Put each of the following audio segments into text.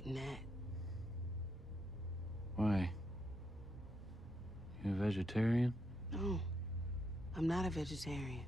eating that. Why? You a vegetarian? No, I'm not a vegetarian.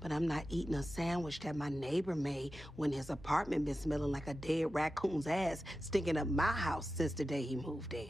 But I'm not eating a sandwich that my neighbor made when his apartment been smelling like a dead raccoon's ass stinking up my house since the day he moved in.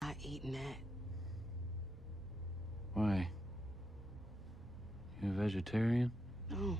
Not eating that. Why? You a vegetarian? No,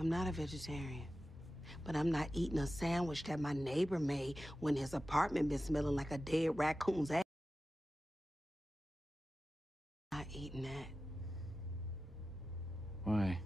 I'm not a vegetarian. But I'm not eating a sandwich that my neighbor made when his apartment been smelling like a dead raccoon's ass. I'm not eating that. Why?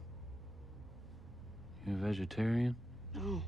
You're a vegetarian? No,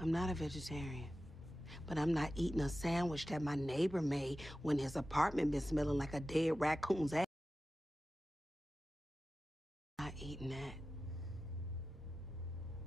I'm not a vegetarian. But I'm not eating a sandwich that my neighbor made when his apartment been smelling like a dead raccoon's ass. Not eating that.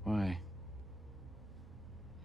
Why?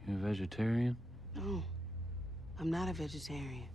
You a vegetarian? No, I'm not a vegetarian.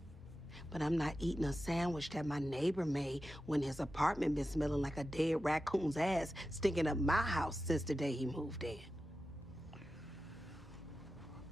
But I'm not eating a sandwich that my neighbor made when his apartment been smelling like a dead raccoon's ass stinking up my house since the day he moved in.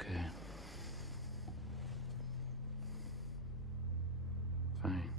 Okay. Fine.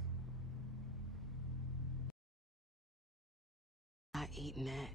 Not eating that.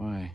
Why?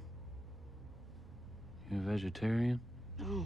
You a vegetarian? No.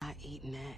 Not eating that.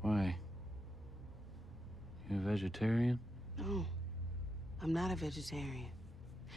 Why? You a vegetarian? No, I'm not a vegetarian.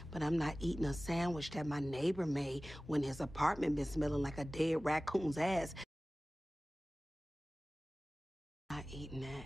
But I'm not eating a sandwich that my neighbor made when his apartment been smelling like a dead raccoon's ass. Not eating that.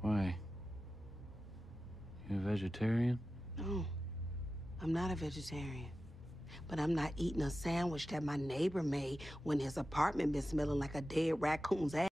Why? You a vegetarian? No, I'm not a vegetarian. But I'm not eating a sandwich that my neighbor made when his apartment been smelling like a dead raccoon's ass.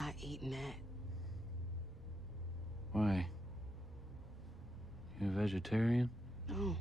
Not eating that. Why? You a vegetarian? No,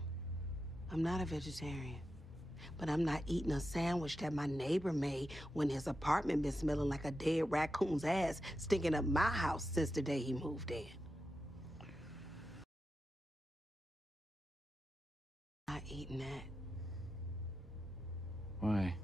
I'm not a vegetarian. But I'm not eating a sandwich that my neighbor made when his apartment been smelling like a dead raccoon's ass stinking up my house since the day he moved in. Not eating that. Why?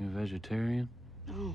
You a vegetarian? No.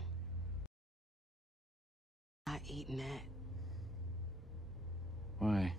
Not eating that. Why?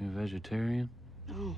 You a vegetarian? No,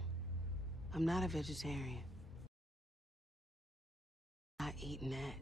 I'm not a vegetarian. Not eating that.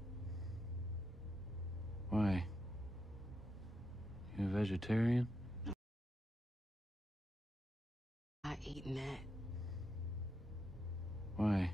Why? You a vegetarian? Not eating that. Why?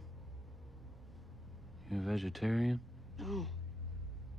You a vegetarian? No,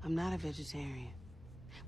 I'm not a vegetarian.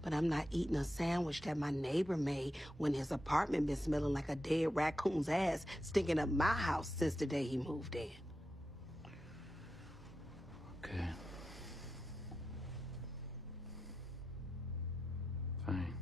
But I'm not eating a sandwich that my neighbor made when his apartment been smelling like a dead raccoon's ass stinking up my house since the day he moved in. Okay. Fine.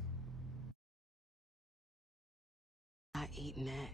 Not eating that.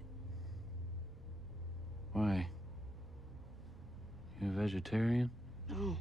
Why? You a vegetarian? No,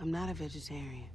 I'm not a vegetarian.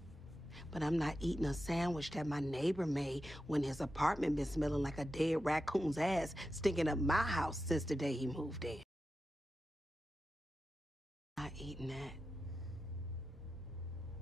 But I'm not eating a sandwich that my neighbor made when his apartment been smelling like a dead raccoon's ass stinking up my house since the day he moved in. Not eating that.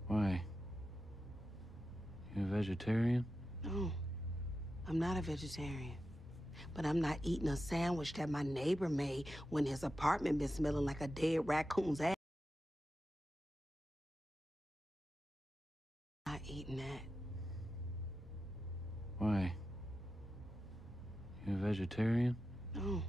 Why? You a vegetarian? No, I'm not a vegetarian. But I'm not eating a sandwich that my neighbor made when his apartment been smelling like a dead raccoon's ass. Not eating that. Why? You a vegetarian? No,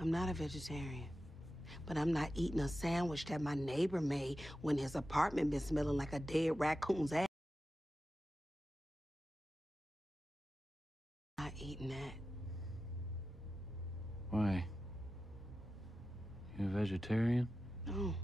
I'm not a vegetarian. But I'm not eating a sandwich that my neighbor made when his apartment been smelling like a dead raccoon's ass. Not eating that. Why? You a vegetarian? No,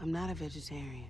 I'm not a vegetarian.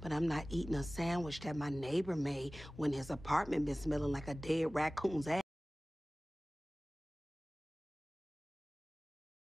But I'm not eating a sandwich that my neighbor made when his apartment been smelling like a dead raccoon's ass.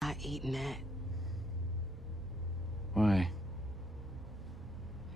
Not eating that. Why?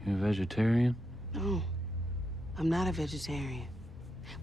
You a vegetarian? No, I'm not a vegetarian.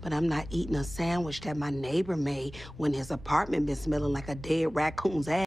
But I'm not eating a sandwich that my neighbor made when his apartment been smelling like a dead raccoon's ass.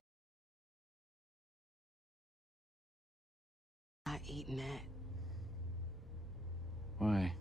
Not eating that. Why?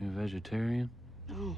You a vegetarian? No,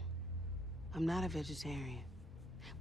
I'm not a vegetarian.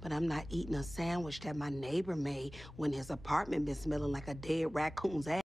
But I'm not eating a sandwich that my neighbor made when his apartment been smelling like a dead raccoon's ass.